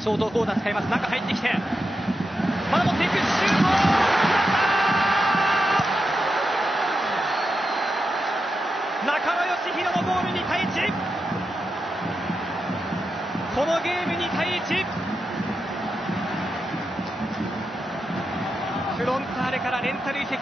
ショートコーナー使います。中入ってきて。まだ持っていく。シュート！中野義弘のゴール2対1このゲーム2対1フロンターレからレンタル移籍。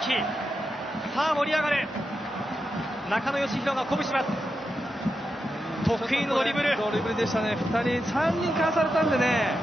さあ盛り上がる。中野義弘が鼓舞します。得意のドリブル。でしたね。2人3人かわされたんでね。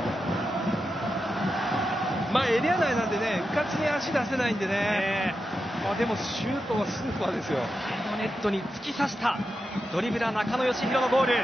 まあエリア内なんでねうかつに足出せないんでね、まあ、でもシュートはスーパーですよ。ネットに突き刺した。ドリブラー中野義弘のゴール